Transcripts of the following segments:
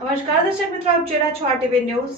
નમસ્કાર દર્શક મિત્રો, આપ જોઈ રહ્યા છો આરટીવી ન્યૂઝ.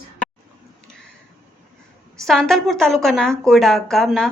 સાંતલપુર તાલુકાના કોયડા ગામના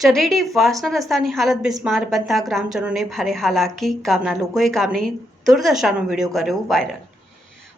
ચરેડી વાસના રસ્તાની હાલત બિસ્માર બનતા ગ્રામજનોને ભારે હાલાકી. ગામના લોકોએ ગામની દુર્દશાનો વીડિયો કર્યો વાયરલ.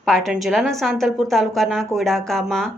પાટણ જિલ્લાના સાંતલપુર તાલુકાના કોયડા ગામમાં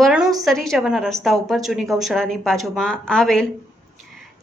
વરણો સરી જવાના રસ્તા ઉપર જૂની ગૌશાળાની બાજુમાં આવેલ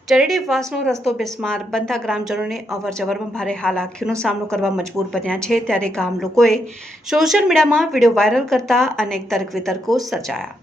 ચરેડી વાસનો રસ્તો બિસ્માર બનતા ગ્રામજનોને અવરજવરમાં ભારે હાલાકીનો સામનો કરવા મજબૂર બન્યા છે, ત્યારે ગામ લોકોએ સોશિયલ મીડિયામાં વીડિયો વાયરલ કરતા અનેક તર્ક વિતર્કો સર્જાયા.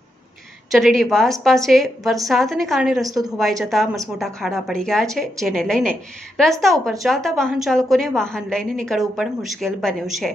ચરેડી વાસ પાસે વરસાદને કારણે રસ્તો ધોવાઈ જતા મસમોટા ખાડા પડી ગયા છે, જેને લઈને રસ્તા ઉપર ચાલતા વાહન ચાલકોને વાહન લઈને નીકળવું પણ મુશ્કેલ બન્યું છે.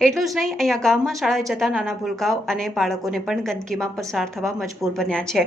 એટલું જ નહીં, અહીંયા ગામમાં શાળાએ જતા નાના ભૂલકાઓ અને બાળકોને પણ ગંદકીમાં પસાર થવા મજબૂર બન્યા છે.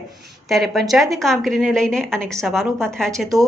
ત્યારે પંચાયતની કામગીરીને લઈને અનેક સવાલો ઊભા થયા છે તો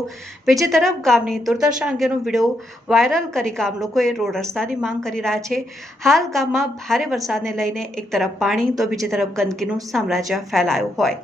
બીજી તરફ ગામની દુર્દશા અંગેનો વીડિયો વાયરલ કરી ગામ લોકોએ રોડ રસ્તાની માંગ કરી રહ્યા છે. હાલ ગામમાં ભારે વરસાદને લઈને એક તરફ પાણી, તો બીજી તરફ ગંદકીનું સામ્રાજ્ય ફેલાયું. હોય.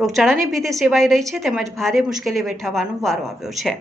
રોગચાળાની ભીતિ સેવાઈ રહી છે, તેમજ ભારે મુશ્કેલી વેઠવાનો વારો આવ્યો છે.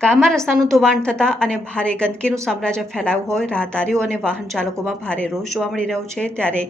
ગામમાં રસ્તાનું ધોવાણ થતાં અને ભારે ગંદકીનું સામ્રાજ્ય ફેલાયું હોય, રાહદારીઓ અને વાહન ચાલકોમાં ભારે રોષ જોવા મળી રહ્યો છે. ત્યારે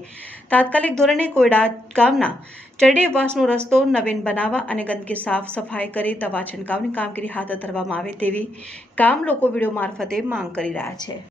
તાત્કાલિક ધોરણે કોયડા ગામના ચડેવાસનો રસ્તો નવીન બનાવવા અને ગંદકી સાફ સફાઈ કરી દવા છંટકાવની કામગીરી હાથ ધરવામાં આવે તેવી ગામ લોકો વીડિયો મારફતે માંગ કરી રહ્યા છે.